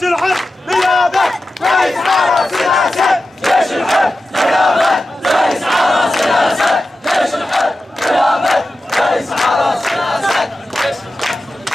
جيش الحب نيابة رئيس حرس الأسد جيش الحب نيابة رئيس حرس الأسد جيش الحب نيابة رئيس حرس الأسد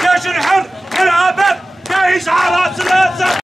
جيش الحب نيابة رئيس حرس